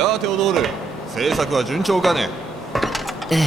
やあテオドール。制作は順調かね？ええ。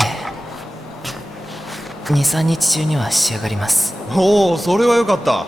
23日中には仕上がります。おおそれはよかった。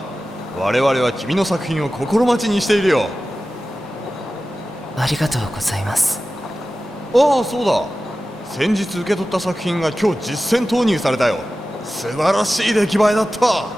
我々は君の作品を心待ちにしているよ。ありがとうございます。ああそうだ。先日受け取った作品が今日実戦投入されたよ。素晴らしい出来栄えだった。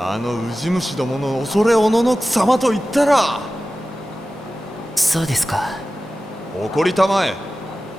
あのウジ虫どもの恐れおののく様と言ったら。そうですか誇りたまえ。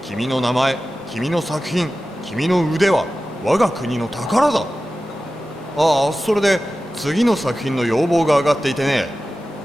君の名前君の作品君の腕は我が国の宝だ。ああそれで次の作品の要望が上がっていてね。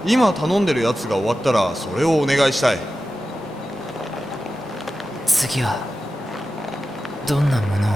今頼んでるやつが終わったらそれをお願いしたい。次はどんなもの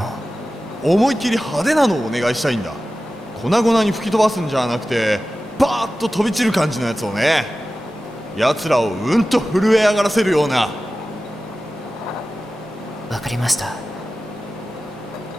を？思いっきり派手なのをお願いしたいんだ。粉々に吹き飛ばすんじゃなくてバーッと飛び散る感じのやつをね。奴らをうんと震え上がらせるような。わかりました。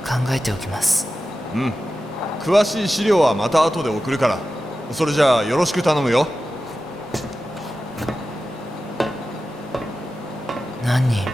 考えておきます。うん。詳しい資料はまた後で送るから。それじゃあよろしく頼むよ。何人？ん？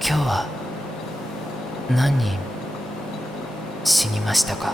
今日は何人？死にましたか？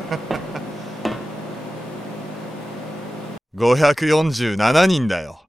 547人だよ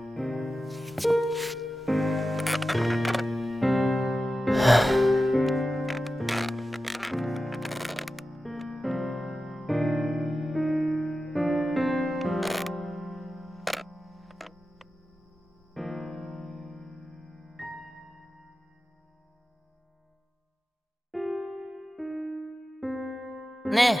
ね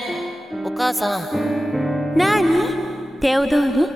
えお母さん。なにテオドール？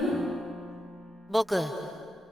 僕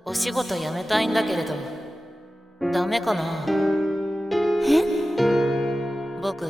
お仕事辞めたいんだけれど。ダメかな？え？僕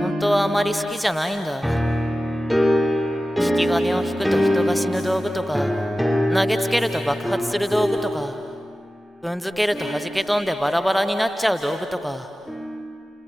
本当はあまり好きじゃないんだ。引き金を引くと人が死ぬ道具とか投げつけると爆発する道具とか踏んづけると弾け飛んでバラバラになっちゃう道具とか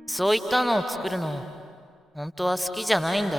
そういったのを作るの本当は好きじゃないんだ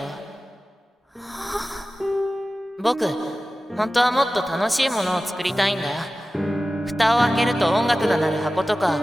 僕本当はもっと楽しいものを作りたいんだ蓋を開けると音楽が鳴る箱とか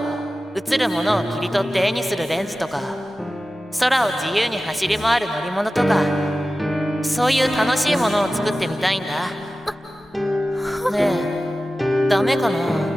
映るものを切り取って絵にするレンズとか空を自由に走り回る乗り物とかそういう楽しいものを作ってみたいんだ。ねえダメかな？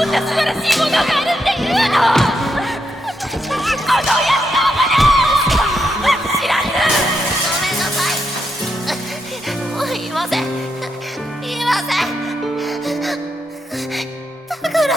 上にこんな素晴らしいものがあるっていうの。この野郎。まで知らずごめんなさいもう言いません。言いません。だから。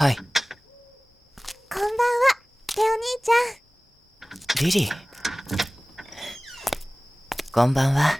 はい。こんばんは。レお兄ちゃん。リリー。こんばんは。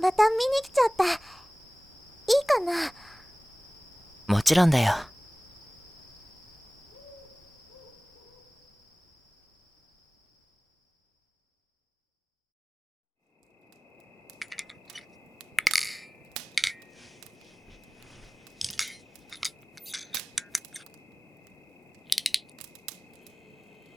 また見に来ちゃった。いいかな？もちろんだよ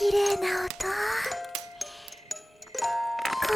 綺麗な音。こん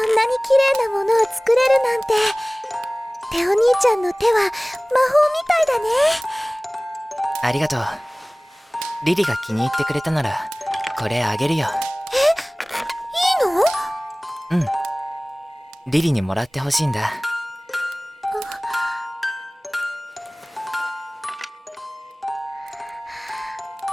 なに綺麗なものを作れるなんて。レお兄ちゃんの手は魔法みたいだね。ありがとう。リリが気に入ってくれたならこれあげるよ。いいの？うん。リリにもらってほしいんだ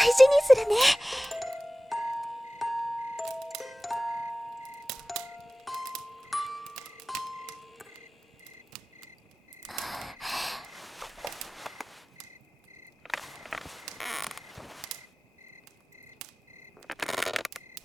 大事にするね。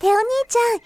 レお兄ちゃん。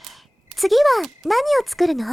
次は何を作るの？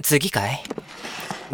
次かい？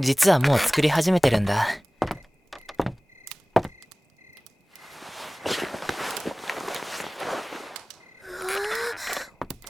実はもう作り始めてるんだ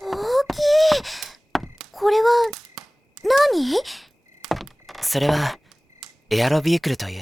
大きいこれは何？それはエアロビークルという。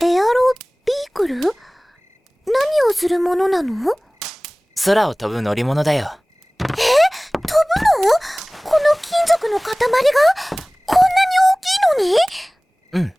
エアロビークル？何をするものなの？飛ぶの空を飛ぶ乗り物だよ。この金属の塊が？こんなに大きいのに？うん。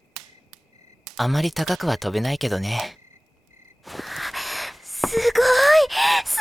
あまり高くは飛べないけどね。すごい！す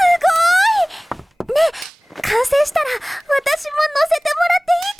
完成したら私も乗せてもらって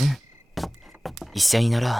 いいかな？一緒に乗ろう。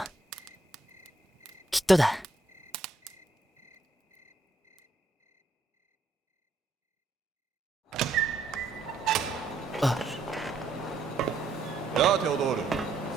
きっとだ。やあテオドール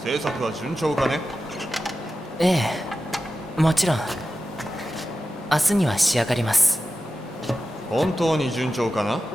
制作は順調かね？ええ。もちろん。明日には仕上がります。本当に順調かな？え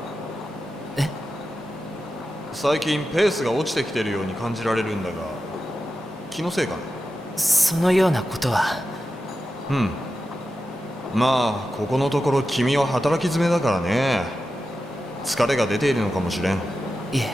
最近ペースが落ちてきてるように感じられるんだが気のせいかね？そのようなことは。うん。まあここのところ君は働き詰めだからね。疲れが出ているのかもしれん。いえ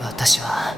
私は。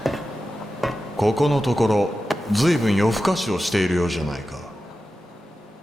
ここのところ随分夜更かしをしているようじゃないか。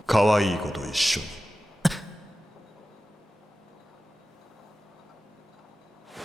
可愛い子と一緒に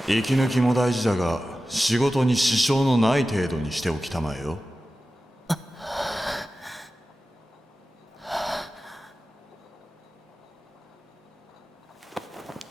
息抜きも大事だが仕事に支障のない程度にしておきたまえよ。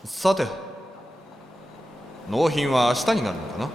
さて納品は明日になるのかな？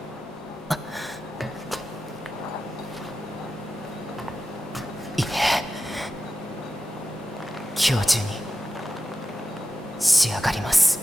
今日中に仕上がります。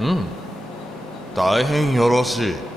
うん大変よろしい。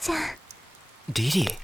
ちゃん。リリー？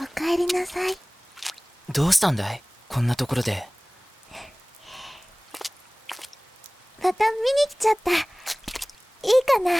おかえりなさい。どうしたんだい？こんなところで。また見に来ちゃった。いいかな？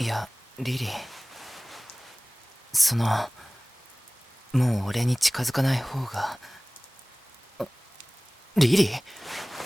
いやリリー。そのもう俺に近づかない方が。あリリー？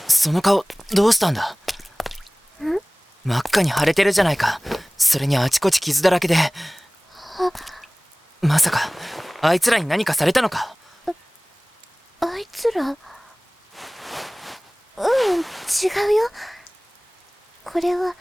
その顔どうしたんだ？真っ赤に腫れてるじゃないか。それにあちこち傷だらけで。まさかあいつらに何かされたのか。あいつら？うん違うよ。これは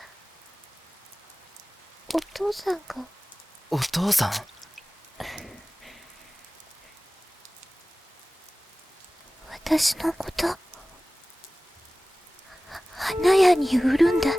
お父さんが。お父さん？私のこと花屋に売るんだ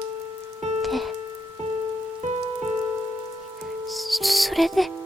れで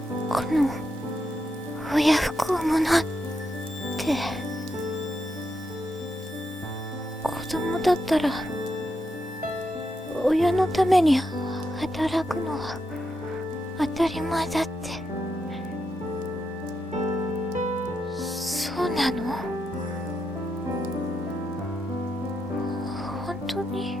本当に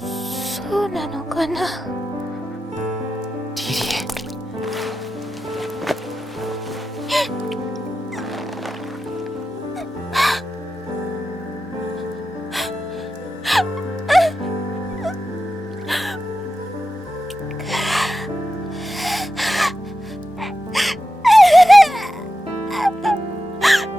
そうなのかな？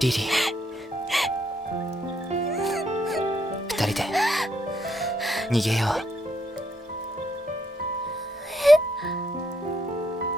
リリー。二人で。逃げよう。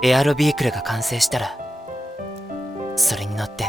エアロビークルが完成したらそれに乗って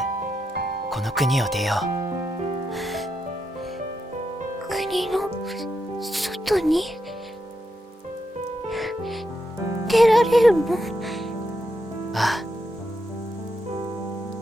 この国を出よう。国の外に出られるの。あ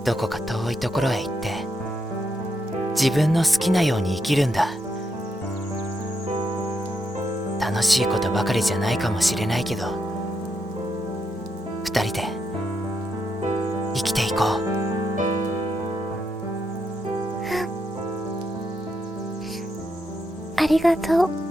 どこか遠いところへ行って自分の好きなように生きるんだ。楽しいことばかりじゃないかもしれないけど二人で生きていこう。ありがとう。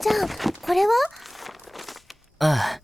テオ兄ちゃんこれは？ああ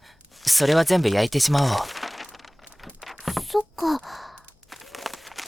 それは全部焼いてしまおう。そっか。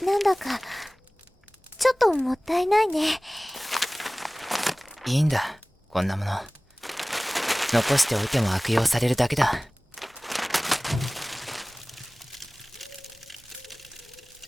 なんだかちょっともったいないね。いいんだこんなもの。残しておいても悪用されるだけだ。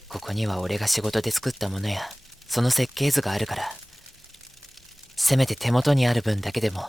ここには俺が仕事で作ったものやその設計図があるから。せめて手元にある分だけでも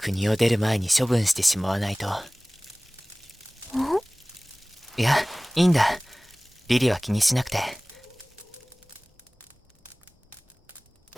国を出る前に処分してしまわないと。いやいいんだ。リリは気にしなくて。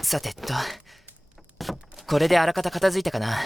さてとこれであらかた片付いたかな。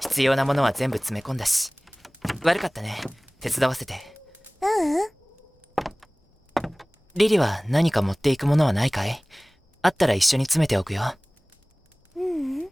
必要なものは全部詰め込んだし。悪かったね。手伝わせて。ううん。リリは何か持っていくものはないかい？あったら一緒に詰めておくよ。ううん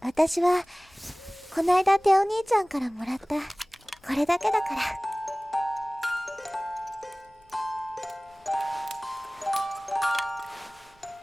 私はこないだテお兄ちゃんからもらった。これだけだから。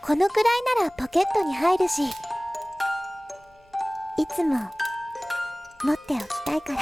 このくらいならポケットに入るしいつも持っておきたいから。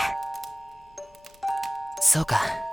そうか。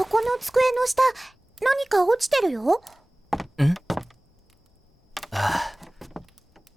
そこの机の下何か落ちてるよ。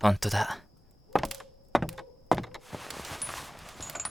ほんとだ。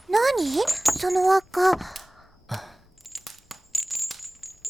何？その輪っか。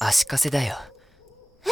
足かせだよ。え？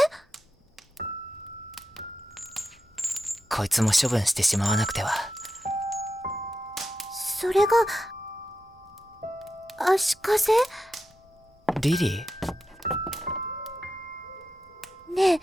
こいつも処分してしまわなくては。それが足かせ？リリー？ねえ。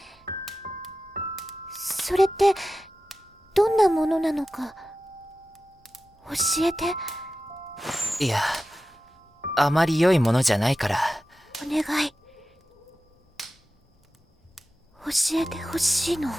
それってどんなものなのか教えて。いやあまり良いものじゃないから。お願い。教えてほしいの。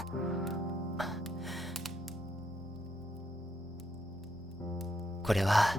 これは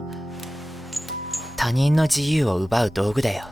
他人の自由を奪う道具だよ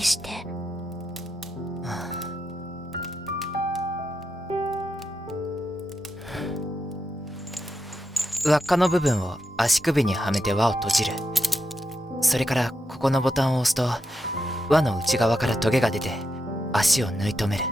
にして。輪っかの部分を足首にはめて輪を閉じる。それからここのボタンを押すと輪の内側からトゲが出て足を縫い留める。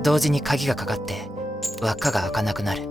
同時に鍵がかかって輪っかが開かなくなる。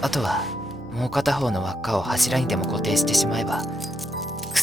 あとはもう片方の輪っかを柱にでも固定してしまえば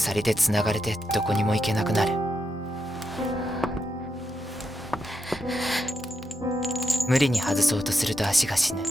鎖でつながれてどこにも行けなくなる。無理に外そうとすると足が死ぬ。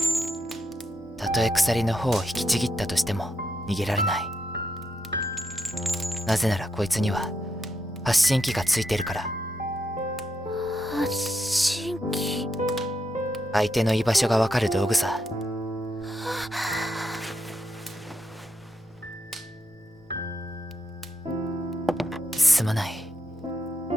たとえ鎖の方を引きちぎったとしても逃げられない。なぜならこいつには発信機がついてるから。発信機相手の居場所がわかる道具さ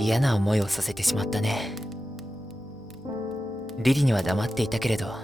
嫌な思いをさせてしまったね。リリには黙っていたけれど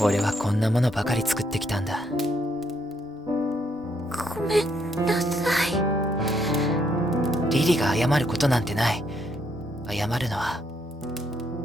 俺はこんなものばかり作ってきたんだ。ごめんなさい。リリが謝ることなんてない。謝るのは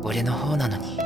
俺の方なのに